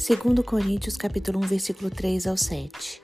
2 Coríntios capítulo 1, versículo 3 ao 7.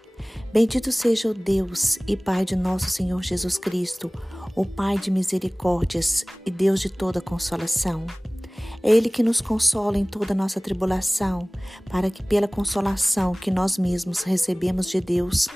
Bendito seja o Deus e Pai de nosso Senhor Jesus Cristo, o Pai de misericórdias e Deus de toda consolação. É Ele que nos consola em toda nossa tribulação, para que pela consolação que nós mesmos recebemos de Deus,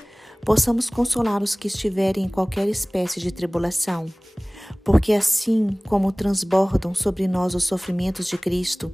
possamos consolar os que estiverem em qualquer espécie de tribulação. Porque assim como transbordam sobre nós os sofrimentos de Cristo,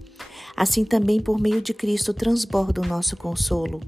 assim também por meio de Cristo transborda o nosso consolo.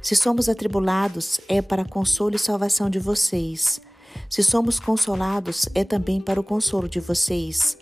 Se somos atribulados, é para consolo e salvação de vocês. Se somos consolados, é também para o consolo de vocês.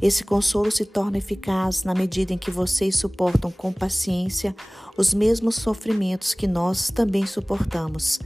Esse consolo se torna eficaz na medida em que vocês suportam com paciência os mesmos sofrimentos que nós também suportamos.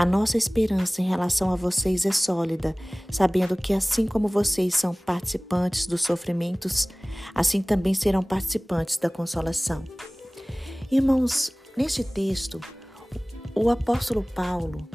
A nossa esperança em relação a vocês é sólida, sabendo que, assim como vocês são participantes dos sofrimentos, assim também serão participantes da consolação. Irmãos, neste texto, o apóstolo Paulo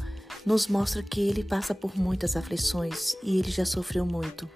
nos mostra que ele passa por muitas aflições e ele já sofreu muito,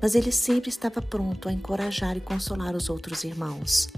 mas ele sempre estava pronto a encorajar e consolar os outros irmãos.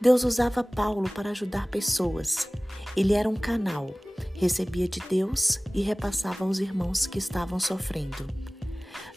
Deus usava Paulo para ajudar pessoas. Ele era um canal recebia de Deus e repassava aos irmãos que estavam sofrendo.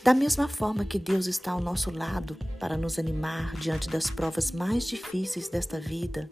Da mesma forma que Deus está ao nosso lado para nos animar diante das provas mais difíceis desta vida,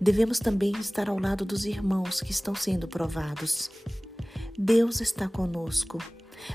devemos também estar ao lado dos irmãos que estão sendo provados. Deus está conosco.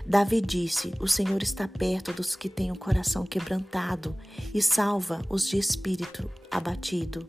Davi disse: O Senhor está perto dos que têm o coração quebrantado e salva os de espírito abatido.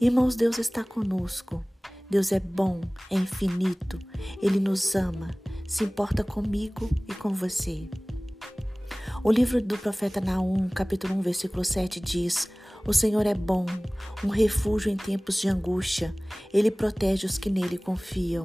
Irmãos, Deus está conosco. Deus é bom, é infinito, Ele nos ama, se importa comigo e com você. O livro do profeta Naum, capítulo 1, versículo 7 diz: O Senhor é bom, um refúgio em tempos de angústia, Ele protege os que nele confiam.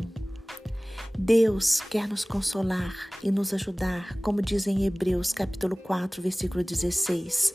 Deus quer nos consolar e nos ajudar, como diz em Hebreus capítulo 4, versículo 16.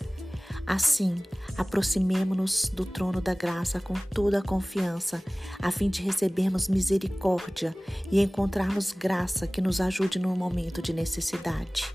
Assim, aproximemo-nos do trono da graça com toda a confiança, a fim de recebermos misericórdia e encontrarmos graça que nos ajude no momento de necessidade.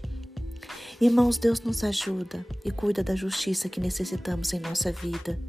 Irmãos, Deus nos ajuda e cuida da justiça que necessitamos em nossa vida.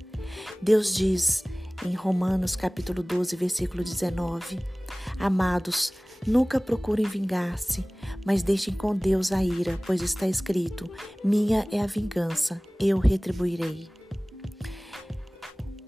Deus diz em Romanos capítulo 12, versículo 19: Amados, nunca procurem vingar-se, mas deixem com Deus a ira, pois está escrito: Minha é a vingança, eu retribuirei.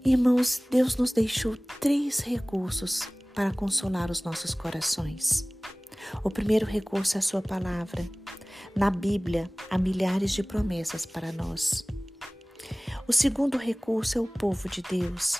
Irmãos, Deus nos deixou três recursos para consolar os nossos corações. O primeiro recurso é a Sua palavra. Na Bíblia há milhares de promessas para nós. O segundo recurso é o povo de Deus.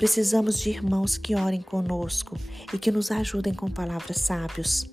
Precisamos de irmãos que orem conosco e que nos ajudem com palavras sábios,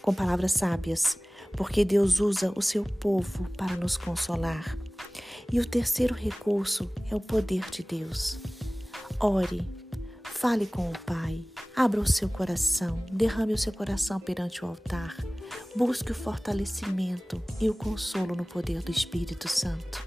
com palavras sábias, porque Deus usa o seu povo para nos consolar. E o terceiro recurso é o poder de Deus. Ore, fale com o Pai, abra o seu coração, derrame o seu coração perante o altar. Busque o fortalecimento e o consolo no poder do Espírito Santo.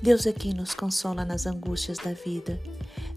Deus é quem nos consola nas angústias da vida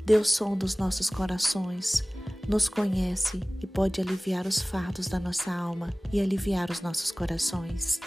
Deus sonda os nossos corações, nos conhece e pode aliviar os fardos da nossa alma e aliviar os nossos corações.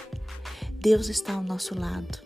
Deus está ao nosso lado.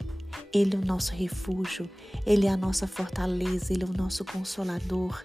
Ele é o nosso refúgio, Ele é a nossa fortaleza, Ele é o nosso consolador,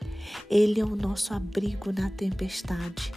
Ele é o nosso abrigo na tempestade.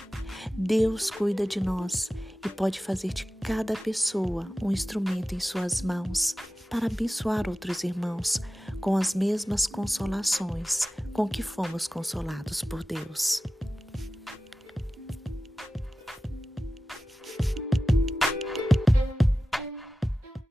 Deus cuida de nós e pode fazer de cada pessoa um instrumento em Suas mãos para abençoar outros irmãos com as mesmas consolações com que fomos consolados por Deus.